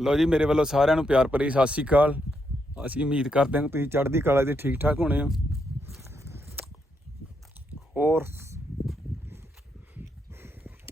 ਲਓ ਜੀ, ਮੇਰੇ ਵੱਲੋਂ ਸਾਰਿਆਂ ਨੂੰ ਪਿਆਰ ਭਰੀ ਸਤਿ ਸ਼੍ਰੀ ਅਕਾਲ। ਅਸੀਂ ਉਮੀਦ ਕਰਦੇ ਹਾਂ ਕਿ ਤੁਸੀਂ ਚੜ੍ਹਦੀ ਕਲਾ ਦੇ ਠੀਕ ਠਾਕ ਹੋਣੇ ਹੋ। ਹੋਰ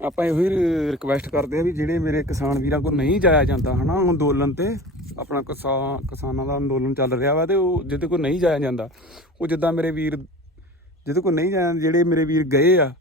ਆਪਾਂ ਇਹੋ ਹੀ ਰਿਕਵੈਸਟ ਕਰਦੇ ਆ ਵੀ ਜਿਹੜੇ ਮੇਰੇ ਕਿਸਾਨ ਵੀਰਾਂ ਕੋਲ ਨਹੀਂ ਜਾਇਆ ਜਾਂਦਾ, ਹਨਾ, ਅੰਦੋਲਨ ਤੇ, ਆਪਣਾ ਕਿਸਾਨ ਕਿਸਾਨਾਂ ਦਾ ਅੰਦੋਲਨ ਚੱਲ ਰਿਹਾ ਵਾ ਤੇ ਉਹ ਜਿਹਦੇ ਕੋਲ ਨਹੀਂ ਜਾਇਆ ਜਾਂਦਾ, ਉਹ ਜਿੱਦਾਂ ਮੇਰੇ ਵੀਰ, ਜਿਹਦੇ ਕੋਲ ਨਹੀਂ ਜਾਇਆ, ਜਿਹੜੇ ਮੇਰੇ ਵੀਰ ਗਏ ਆ,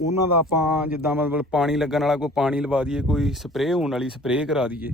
ਉਹਨਾਂ ਦਾ ਆਪਾਂ ਜਿੱਦਾਂ ਮਤਲਬ ਪਾਣੀ ਲੱਗਣ ਵਾਲਾ ਕੋਈ ਪਾਣੀ ਲਵਾ ਦਈਏ, ਕੋਈ ਸਪਰੇਅ ਹੋਣ ਵਾਲੀ ਸਪਰੇਅ ਕਰਾ ਦਈਏ।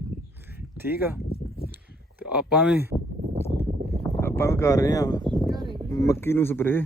ਠੀਕ ਆ? ਤੇ ਆਪਾਂ ਵੀ ਆਪਾਂ ਵੀ ਕਰ ਰਹੇ ਆ ਮੱਕੀ ਨੂੰ ਸਪਰੇਅ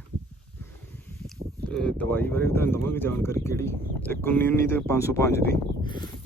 ਤੇ ਦਵਾਈ ਬਾਰੇ ਵੀ ਤੁਹਾਨੂੰ ਦਵਾਂਗੇ ਜਾਣਕਾਰੀ ਕਿਹੜੀ। 119 ਤੇ 505 ਦੀ।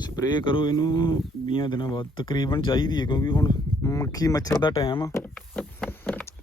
ਸਪਰੇਅ ਕਰੋ ਇਹਨੂੰ 20 ਦਿਨਾਂ ਬਾਅਦ। ਤਕਰੀਬਨ ਚਾਹੀਦੀ ਹੈ ਕਿਉਂਕਿ ਹੁਣ ਮੱਖੀ ਮੱਛਰ ਦਾ ਟਾਈਮ ਆ।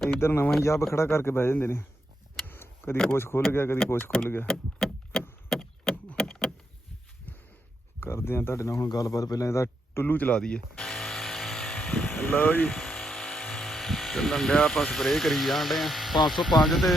ਇਧਰ ਨਵਾਂ ਹੀ ਜੱਬ ਖੜਾ ਕਰਕੇ ਬਹਿ ਜਾਂਦੇ ਨੇ। ਕਦੀ ਕੁਛ ਖੁੱਲ ਗਿਆ, ਕਦੀ ਕੁਛ ਖੁੱਲ ਗਿਆ। ਕਰਦੇ ਆ ਤੁਹਾਡੇ ਨਾਲ ਹੁਣ ਗੱਲਬਾਤ। ਪਹਿਲਾਂ ਇਹਦਾ ਟੁੱਲੂ ਚਲਾ ਦਈਏ। ਲਓ ਜੀ। ਚੱਲਣ ਡਿਆ ਆਪਾਂ ਸਪਰੇਅ ਕਰੀ ਜਾਂਦੇ ਆ। 505 ਤੇ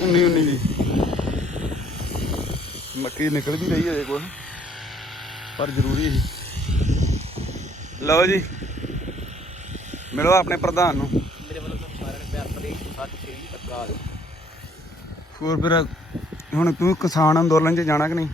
19 19 ਦੀ ਮੱਕੀ ਨਿਕਲ ਵੀ ਰਹੀ ਹੈ ਕੋਲ ਪਰ ਜ਼ਰੂਰੀ ਸੀ। ਲਓ ਜੀ। ਮਿਲੋ ਆਪਣੇ ਪ੍ਰਧਾਨ ਨੂੰ। ਮੇਰੇ ਵੱਲੋਂ ਸਾਰਿਆਂ ਨੂੰ ਪਿਆਰ ਭਰੀ ਸਤਿ ਸ਼੍ਰੀ ਅਕਾਲ। ਹੋਰ ਫਿਰ ਹੁਣ ਤੂੰ ਕਿਸਾਨ ਅੰਦੋਲਨ 'ਚ ਜਾਣਾ ਕਿ ਨਹੀਂ?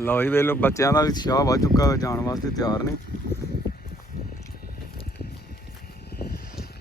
ਲਓ ਜੀ ਵੇਲੋ ਬੱਚਿਆਂ ਦਾ ਵੀ ਉਤਸ਼ਾਹ ਵੱਧ ਚੁੱਕਾ ਹੈ ਜਾਣ ਵਾਸਤੇ ਤਿਆਰ ਨੇ।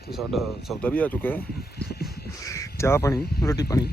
ਤੇ ਸਾਡਾ ਸੌਦਾ ਵੀ ਆ ਚੁੱਕਾ ਹੈ। ਚਾਹ ਪਾਣੀ, ਰੋਟੀ ਪਾਣੀ।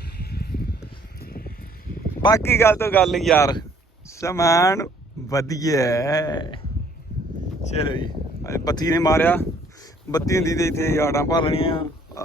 ਬਾਕੀ ਗੱਲ ਤੋਂ ਗੱਲ ਯਾਰ, ਸਮਾਨ ਵਧੀਆ ਚਲੋ ਜੀ ਬੱਤੀ ਨੇ ਮਾਰਿਆ। ਬੱਤੀ ਹੁੰਦੀ ਤੇ ਇੱਥੇ ਆੜਾਂ ਭਰ ਲੈਣੀਆਂ।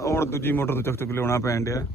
ਹੁਣ ਦੂਜੀ ਮੋਟਰ ਤੋਂ ਚੱਕ ਚੁੱਕ ਲਿਆਉਣਾ ਪੈਣ ਡਿਆ।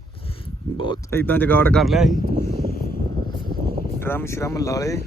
ਬਹੁਤ ਇਦਾਂ ਜਗਾੜ ਕਰ ਲਿਆ ਜੀ। ਡਰਮ ਸ਼ਰਮ ਲਾ ਲਏ।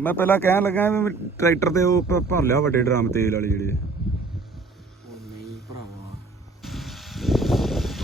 ਮੈਂ ਪਹਿਲਾਂ ਕਹਿਣ ਲੱਗਾ ਵੀ ਟਰੈਕਟਰ ਤੇ ਉਹ ਭਰ ਲਿਆ ਵੱਡੇ ਡਰਮ ਤੇਲ ਵਾਲੇ ਜਿਹੜੇ ਉਹ ਨਹੀਂ ਭਰਾਵਾ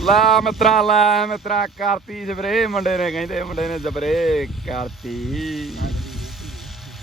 ਲਾ ਮਿੱਤਰਾ ਲਾ ਮਿੱਤਰਾ ਕਰਤੀ ਜਬਰੇ ਮੁੰਡੇ ਨੇ ਕਹਿੰਦੇ ਮੁੰਡੇ ਨੇ ਜਬਰੇ ਕਰਤੀ।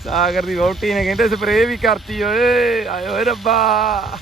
ਸਾਗਰ ਦੀ ਵੋਟੀ ਨੇ ਕਹਿੰਦੇ ਸਪਰੇਅ ਵੀ ਕਰਤੀ ਓਏ। ਆਏ ਓਏ ਰੱਬਾ।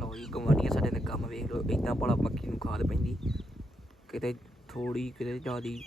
ਲਓ ਜੀ ਗਵਾਂਢੀਆਂ ਸਾਡੇ ਦੇ ਕੰਮ ਵੇਖ ਲਓ ਇਦਾਂ ਭਲਾ ਮੱਕੀ ਨੂੰ ਖਾਦ ਪੈਂਦੀ। ਕਿਤੇ ਥੋੜੀ ਕਿਤੇ ਜ਼ਿਆਦੀ।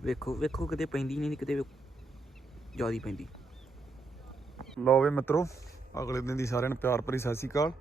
ਵੇਖੋ ਵੇਖੋ ਕਿਤੇ ਪੈਂਦੀ ਨਹੀਂ ਕਿਤੇ ਜ਼ਿਆਦੀ ਪੈਂਦੀ। ਲਓ ਵੇ ਮਿੱਤਰੋ ਅਗਲੇ ਦਿਨ ਦੀ ਸਾਰਿਆਂ ਨੂੰ ਪਿਆਰ ਭਰੀ ਸਤਿ ਸ਼੍ਰੀ ਅਕਾਲ।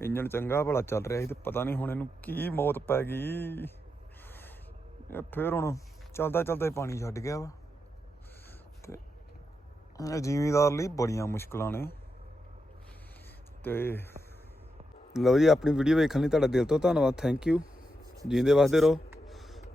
ਇੰਜਣ ਚੰਗਾ ਭਲਾ ਚੱਲ ਰਿਹਾ ਸੀ ਤੇ ਪਤਾ ਨਹੀਂ ਹੁਣ ਇਹਨੂੰ ਕੀ ਮੌਤ ਪੈ ਗਈ। ਫਿਰ ਹੁਣ ਚੱਲਦਾ ਚੱਲਦਾ ਹੀ ਪਾਣੀ ਛੱਡ ਗਿਆ ਵਾ। ਤੇ ਇਹ ਜ਼ਿਮੀਦਾਰ ਲਈ ਬੜੀਆਂ ਮੁਸ਼ਕਲਾਂ ਨੇ। ਤੇ ਲਓ ਜੀ, ਆਪਣੀ ਵੀਡੀਓ ਵੇਖਣ ਲਈ ਤੁਹਾਡਾ ਦਿਲ ਤੋਂ ਧੰਨਵਾਦ। ਥੈਂਕ ਯੂ ਜੀਂਦੇ ਵਸਦੇ ਰਹੋ।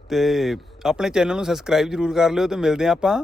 ਤੇ ਆਪਣੇ ਚੈਨਲ ਨੂੰ ਸਬਸਕ੍ਰਾਈਬ ਜਰੂਰ ਕਰ ਲਿਓ ਤੇ ਮਿਲਦੇ ਹਾਂ ਆਪਾਂ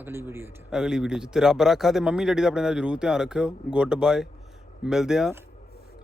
ਅਗਲੀ ਵੀਡੀਓ 'ਚ। ਅਗਲੀ ਵੀਡੀਓ 'ਚ। ਤੇ ਰੱਬ ਰੱਖਾ ਤੇ ਮੰਮੀ ਡੈਡੀ ਦਾ ਆਪਣੇ ਦਾ ਜਰੂਰ ਧਿਆਨ ਰੱਖਿਓ। ਗੁੱਡ ਬਾਏ ਮਿਲਦੇ ਆ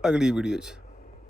ਅਗਲੀ ਵੀਡੀਓ 'ਚ।